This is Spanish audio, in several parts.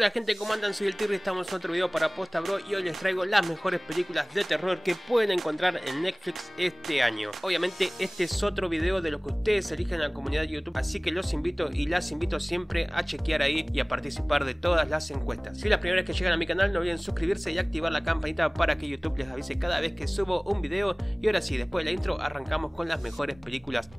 Hola gente, ¿cómo andan? Soy el Tirri, estamos en otro video para Posta Bro y hoy les traigo las mejores películas de terror que pueden encontrar en Netflix este año. Obviamente este es otro video de lo que ustedes eligen en la comunidad de YouTube, así que los invito y las invito siempre a chequear ahí y a participar de todas las encuestas. Si es la primera que llegan a mi canal no olviden suscribirse y activar la campanita para que YouTube les avise cada vez que subo un video. Y ahora sí, después de la intro arrancamos con las mejores películas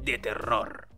de terror.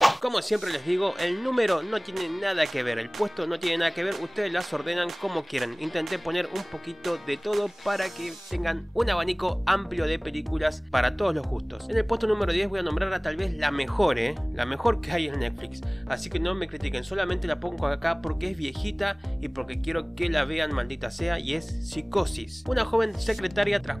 Como siempre les digo, el número no tiene nada que ver, el puesto no tiene nada que ver, ustedes las ordenan como quieran. Intenté poner un poquito de todo para que tengan un abanico amplio de películas para todos los gustos. En el puesto número 10 voy a nombrar a tal vez la mejor, ¿eh? la mejor que hay en Netflix. Así que no me critiquen, solamente la pongo acá porque es viejita y porque quiero que la vean maldita sea y es Psicosis. Una joven secretaria tras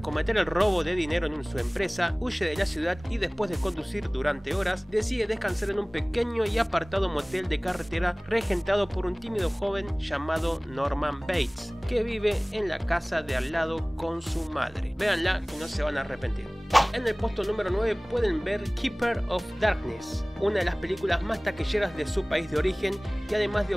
cometer el robo de dinero en su empresa, huye de la ciudad y después de conducir durante horas, decide descansar en un pequeño y apartado motel de carretera regentado por un tímido joven llamado Norman Bates, que vive en la casa de al lado con su madre. Véanla y no se van a arrepentir. En el puesto número 9 pueden ver Keeper of Darkness, una de las películas más taquilleras de su país de origen y además de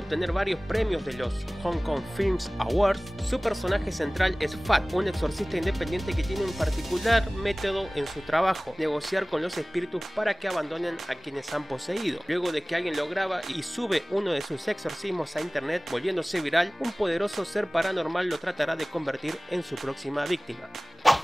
obtener varios premios de los Hong Kong Films Awards, su personaje central es Fat, un exorcista independiente que tiene un particular método en su trabajo, negociar con los espíritus para que abandonen a quienes han poseído. Luego de que alguien lo graba y sube uno de sus exorcismos a internet volviéndose viral, un poderoso ser paranormal lo tratará de convertir en su próxima víctima.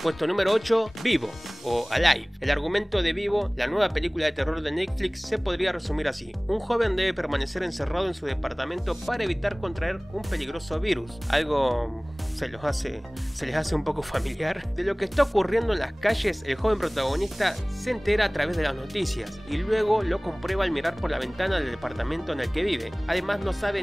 Puesto número 8, Vivo o Alive. El argumento de Vivo, la nueva película de terror de Netflix, se podría resumir así. Un joven debe permanecer encerrado en su departamento para evitar contraer un peligroso virus. Algo se, los hace, se les hace un poco familiar. De lo que está ocurriendo en las calles, el joven protagonista se entera a través de las noticias y luego lo comprueba al mirar por la ventana del departamento en el que vive. Además no sabe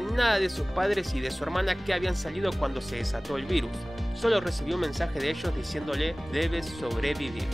nada de sus padres y de su hermana que habían salido cuando se desató el virus solo recibió un mensaje de ellos diciéndole debes sobrevivir.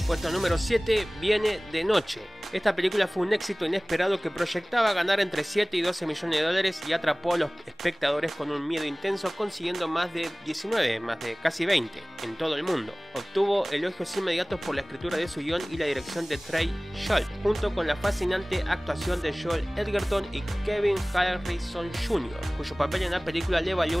Puesto número 7 viene de noche. Esta película fue un éxito inesperado que proyectaba ganar entre 7 y 12 millones de dólares y atrapó a los espectadores con un miedo intenso consiguiendo más de 19, más de casi 20 en todo el mundo. Obtuvo elogios inmediatos por la escritura de su guion y la dirección de Trey Schultz, junto con la fascinante actuación de Joel Edgerton y Kevin Harrison Jr., cuyo papel en la película le valió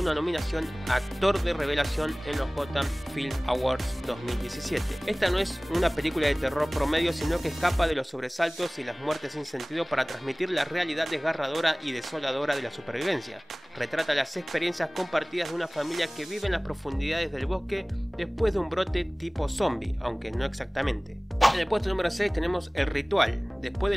una nominación a Actor de Revelación en los Gotham Film Awards 2017. Esta no es una película de terror promedio, sino que escapa de los sobresaltos y las muertes sin sentido para transmitir la realidad desgarradora y desoladora de la supervivencia. Retrata las experiencias compartidas de una familia que vive en las profundidades del bosque después de un brote tipo zombie, aunque no exactamente. En el puesto número 6 tenemos El Ritual. Después de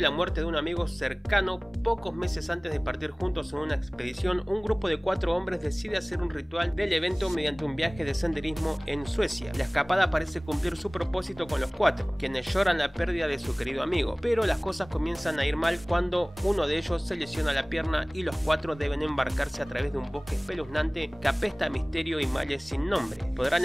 la muerte de un amigo cercano, pocos meses antes de partir juntos en una expedición, un grupo de cuatro hombres decide hacer un ritual del evento mediante un viaje de senderismo en Suecia. La escapada parece cumplir su propósito con los cuatro, quienes lloran la pérdida de su querido amigo, las cosas comienzan a ir mal cuando uno de ellos se lesiona la pierna y los cuatro deben embarcarse a través de un bosque espeluznante que apesta a misterio y males sin nombre. ¿Podrán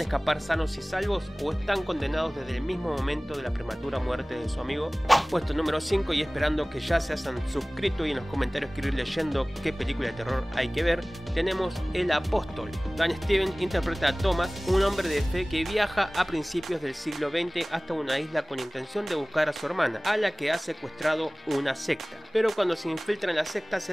escapar sanos y salvos o están condenados desde el mismo momento de la prematura muerte de su amigo. Puesto número 5 y esperando que ya se hayan suscrito y en los comentarios quiero ir leyendo qué película de terror hay que ver, tenemos El Apóstol. Dan Steven interpreta a Thomas, un hombre de fe que viaja a principios del siglo XX hasta una isla con intención de buscar a su hermana, a la que ha secuestrado una secta. Pero cuando se infiltra en la secta se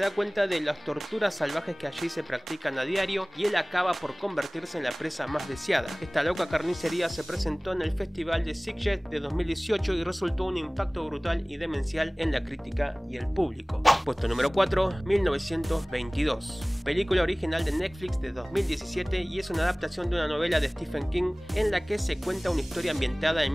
da cuenta de las torturas salvajes que allí se practican a diario y él acaba por convertirse en la presa más deseada. Esta loca carnicería se presentó en el Festival de Sitges de 2018 y resultó un impacto brutal y demencial en la crítica y el público. Puesto número 4, 1922. Película original de Netflix de 2017 y es una adaptación de una novela de Stephen King en la que se cuenta una historia ambientada en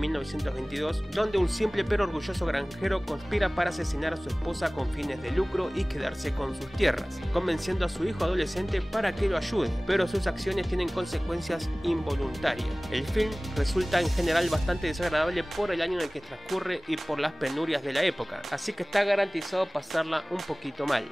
1922 donde un simple pero orgulloso granjero conspira para asesinar a su esposa con fines de lucro y quedarse con sus tierras, convenciendo a su hijo adolescente para que lo ayude, pero sus acciones tienen consecuencias involuntarias. El film resulta en general bastante desagradable por el año en el que transcurre y por las penurias de la época, así que está garantizado pasarla un poquito mal.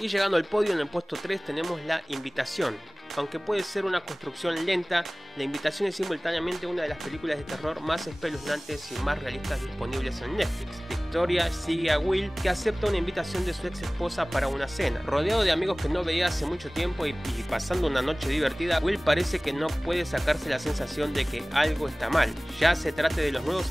Y llegando al podio en el puesto 3 tenemos La Invitación, aunque puede ser una construcción lenta, La Invitación es simultáneamente una de las películas de terror más espeluznantes y más realistas disponibles en Netflix. Sigue a Will que acepta una invitación de su ex esposa para una cena. Rodeado de amigos que no veía hace mucho tiempo y, y pasando una noche divertida, Will parece que no puede sacarse la sensación de que algo está mal, ya se trate de los nuevos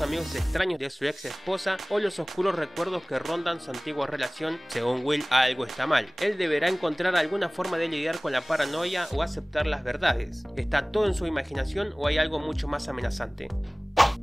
amigos extraños de su ex esposa o los oscuros recuerdos que rondan su antigua relación, según Will algo está mal. Él deberá encontrar alguna forma de lidiar con la paranoia o aceptar las verdades. ¿Está todo en su imaginación o hay algo mucho más amenazante?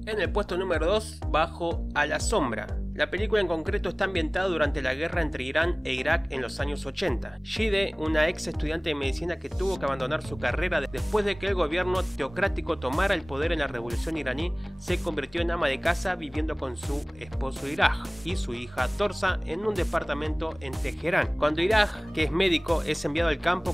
En el puesto número 2, Bajo a la Sombra. La película en concreto está ambientada durante la guerra entre Irán e Irak en los años 80. Shide, una ex estudiante de medicina que tuvo que abandonar su carrera después de que el gobierno teocrático tomara el poder en la revolución iraní, se convirtió en ama de casa viviendo con su esposo Irak y su hija Torsa en un departamento en Teherán. Cuando Irak, que es médico, es enviado al campo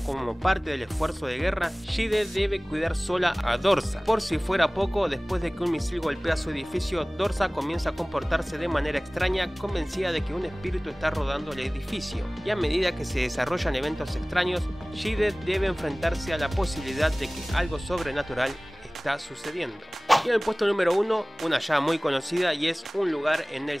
como parte del esfuerzo de guerra, Shide debe cuidar sola a Dorsa. Por si fuera poco, después de que un misil golpea su edificio, Dorsa comienza a comportarse de manera extraña, convencida de que un espíritu está rodando el edificio. Y a medida que se desarrollan eventos extraños, Shide debe enfrentarse a la posibilidad de que algo sobrenatural está sucediendo. Y en el puesto número 1, una ya muy conocida y es Un lugar en el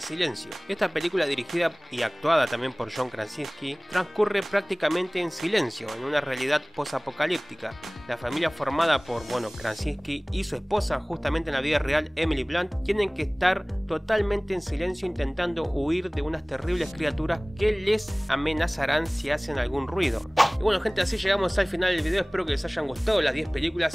silencio. Esta película dirigida y actuada también por John Krasinski transcurre prácticamente en silencio, en una realidad posapocalíptica. La familia formada por, bueno, Krasinski y su esposa, justamente en la vida real, Emily Blunt, tienen que estar totalmente en silencio intentando huir de unas terribles criaturas que les amenazarán si hacen algún ruido. Y bueno gente, así llegamos al final del video, espero que les hayan gustado las 10 películas,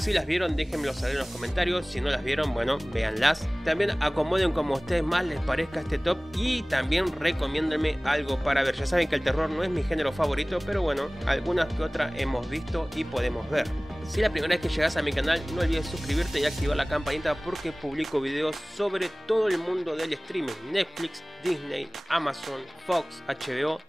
si las vieron déjenmelo saber en los comentarios, si no las vieron, bueno, véanlas. También acomoden como a ustedes más les parezca este top y también recomiéndenme algo para ver. Ya saben que el terror no es mi género favorito, pero bueno, algunas que otras hemos visto y podemos ver. Si es la primera vez que llegas a mi canal, no olvides suscribirte y activar la campanita porque publico videos sobre todo el mundo del streaming. Netflix, Disney, Amazon, Fox, HBO,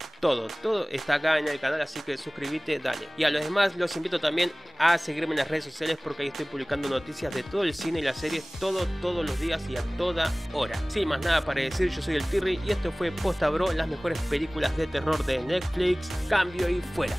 todo. Todo está acá en el canal, así que suscríbete, dale. Y a los demás los invito también a seguirme en las redes sociales porque ahí estoy publicando noticias de todo el cine y las series todo, todos los días y a toda hora. Sin más nada para decir, yo soy el Tirri y esto fue Posta Bro, las mejores películas de terror de Netflix. Cambio y fuera.